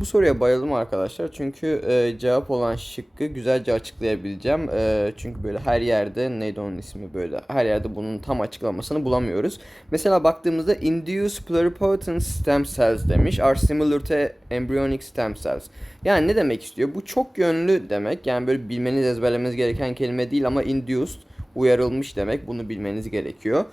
Bu soruya bayıldım arkadaşlar çünkü e, cevap olan şıkkı güzelce açıklayabileceğim. E, çünkü böyle her yerde neydi onun ismi böyle her yerde bunun tam açıklamasını bulamıyoruz. Mesela baktığımızda induced pluripotent stem cells demiş are similar to embryonic stem cells. Yani ne demek istiyor? Bu çok yönlü demek. Yani böyle bilmeniz ezberlemeniz gereken kelime değil ama induced uyarılmış demek. Bunu bilmeniz gerekiyor.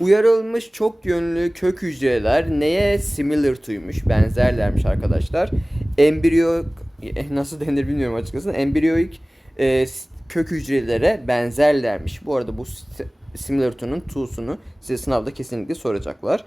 Uyarılmış çok yönlü kök hücreler neye similar to'ymuş, benzerlermiş arkadaşlar. Embriyo eh, nasıl denir bilmiyorum açıkçası. Embriyoik e, kök hücrelere benzerlermiş. Bu arada bu to'nun to'sunu size sınavda kesinlikle soracaklar.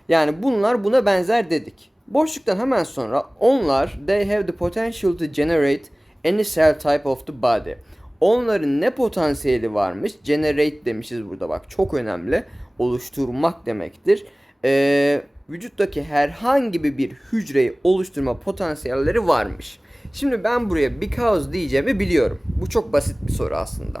Yani bunlar buna benzer dedik. Boşluktan hemen sonra onlar they have the potential to generate any cell type of the body. Onların ne potansiyeli varmış? Generate demişiz burada bak çok önemli. Oluşturmak demektir. Ee, vücuttaki herhangi bir hücreyi oluşturma potansiyelleri varmış. Şimdi ben buraya because diyeceğimi biliyorum. Bu çok basit bir soru aslında.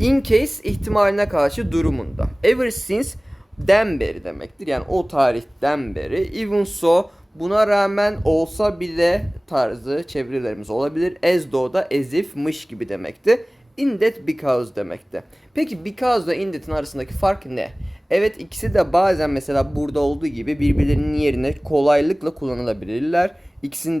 In case ihtimaline karşı durumunda. Ever since den beri demektir. Yani o tarihten beri. Even so buna rağmen olsa bile tarzı çevirilerimiz olabilir. As though da as if mış gibi demekti. In that because demekti. Peki because ile in that'in arasındaki fark ne? Evet ikisi de bazen mesela burada olduğu gibi birbirlerinin yerine kolaylıkla kullanılabilirler. İkisinin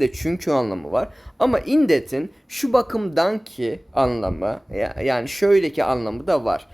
de çünkü anlamı var. Ama in that'in şu bakımdan ki anlamı ya- yani şöyleki anlamı da var.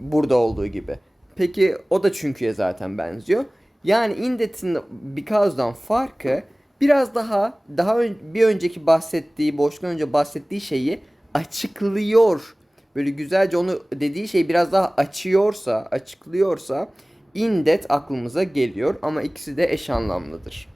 Burada olduğu gibi. Peki o da çünküye zaten benziyor. Yani in that'in because'dan farkı biraz daha daha ön- bir önceki bahsettiği boşluktan önce bahsettiği şeyi açıklıyor. Böyle güzelce onu dediği şey biraz daha açıyorsa, açıklıyorsa in aklımıza geliyor ama ikisi de eş anlamlıdır.